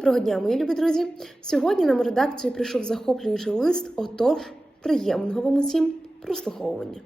Доброго дня, мої любі друзі! Сьогодні нам у редакцію прийшов захоплюючий лист, отож, приємного вам усім прослуховування.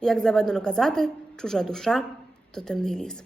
Як заведено казати, чужа душа то темний ліс.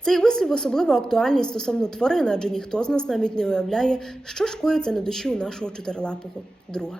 Цей вислів особливо актуальний стосовно тварин, адже ніхто з нас навіть не уявляє, що ж коїться на душі у нашого чотирилапого друга.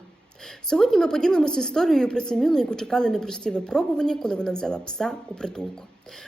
Сьогодні ми поділимося історією про Семіну, яку чекали непрості випробування, коли вона взяла пса у притулку.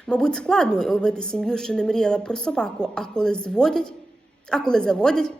Мабуть, складно уявити сім'ю, що не мріяла про собаку, а коли зводять, а коли заводять,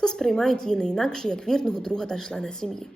то сприймають її не інакше як вірного друга та члена сім'ї.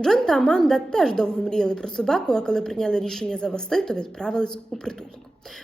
Джон та Аманда теж довго мріяли про собаку, а коли прийняли рішення завести, то відправились у притулок.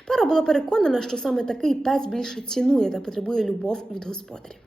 Пара була переконана, що саме такий пес більше цінує та потребує любов від господарів.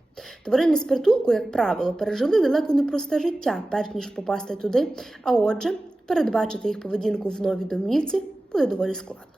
Тварини з притулку, як правило, пережили далеко непросте життя, перш ніж попасти туди, а отже, передбачити їх поведінку в новій домівці буде доволі складно.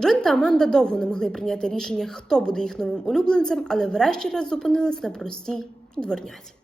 Джон та Аманда довго не могли прийняти рішення, хто буде їх новим улюбленцем, але врешті раз зупинились на простій дворняці.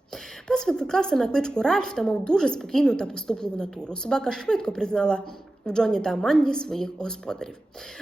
Пес викликався на кличку Ральф та мав дуже спокійну та поступливу натуру. Собака швидко признала в Джоні та Аманді своїх господарів.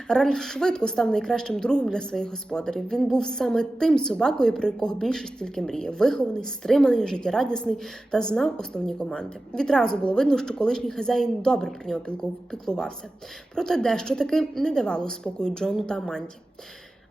Ральф швидко став найкращим другом для своїх господарів. Він був саме тим собакою, про якого більшість тільки мріє. Вихований, стриманий, життєрадісний та знав основні команди. Відразу було видно, що колишній хазяїн добре про нього піклувався. Проте дещо таки не давало спокою Джону та Аманді.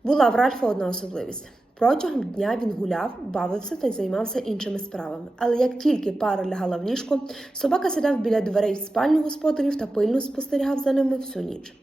Була в Ральфа одна особливість. Протягом дня він гуляв, бавився та й займався іншими справами. Але як тільки пара лягала в ліжко, собака сідав біля дверей в спальню господарів та пильно спостерігав за ними всю ніч.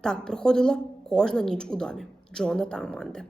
Так проходила кожна ніч у домі Джона та Аманди.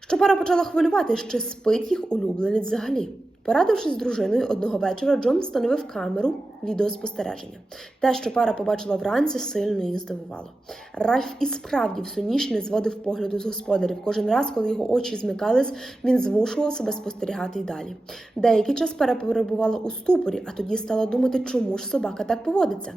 Що пара почала хвилювати, чи спить їх улюбленець взагалі. Порадившись з дружиною одного вечора, Джон встановив камеру відеоспостереження. Те, що пара побачила вранці, сильно їх здивувало. Ральф і справді всю ніч не зводив погляду з господарів. Кожен раз, коли його очі змикались, він змушував себе спостерігати й далі. Деякий час пара перебувала у ступорі, а тоді стала думати, чому ж собака так поводиться.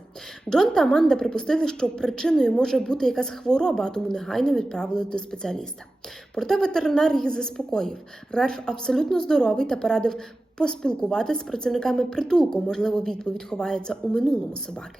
Джон та Аманда припустили, що причиною може бути якась хвороба, а тому негайно відправили до спеціаліста. Проте ветеринар їх заспокоїв. Ральф абсолютно здоровий та порадив поспілкуватися з працівниками притулку. Можливо, відповідь ховається у минулому собаки.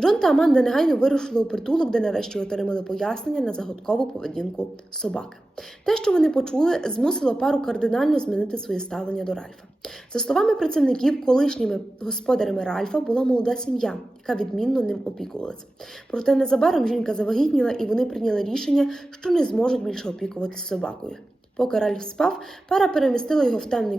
Джон та Аманда негайно вирушили у притулок, де нарешті отримали пояснення на загадкову поведінку собаки. Те, що вони почули, змусило пару кардинально змінити своє ставлення до Ральфа. За словами працівників, колишніми господарями Ральфа була молода сім'я, яка відмінно ним опікувалася. Проте незабаром жінка завагітніла, і вони прийняли рішення, що не зможуть більше опікуватися собакою. Поки Ральф спав, пара перемістила його в темний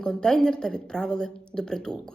контейнер та відправили до притулку.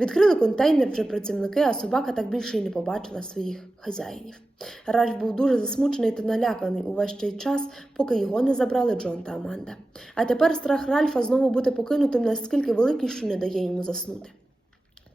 Відкрили контейнер вже працівники, а собака так більше й не побачила своїх хазяїнів. Ральф був дуже засмучений та наляканий увесь цей час, поки його не забрали Джон та Аманда. А тепер страх Ральфа знову бути покинутим настільки великий, що не дає йому заснути.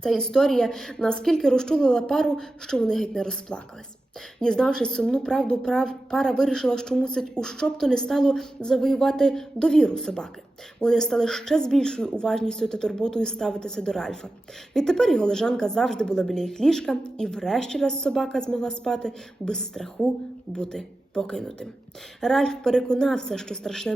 Ця історія наскільки розчулила пару, що вони геть не розплакались. Дізнавшись сумну правду, прав, пара вирішила, що мусить у що б то не стало завоювати довіру собаки. Вони стали ще з більшою уважністю та турботою ставитися до Ральфа. Відтепер його лежанка завжди була біля їх ліжка, і врешті-решт собака змогла спати без страху бути покинутим. Ральф переконався, що страшне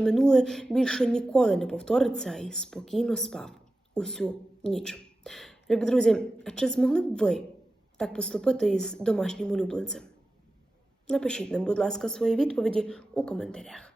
минуле більше ніколи не повториться, і спокійно спав усю ніч. Любі друзі, а чи змогли б ви так поступити із домашнім улюбленцем? Напишіть нам, будь ласка, свої відповіді у коментарях.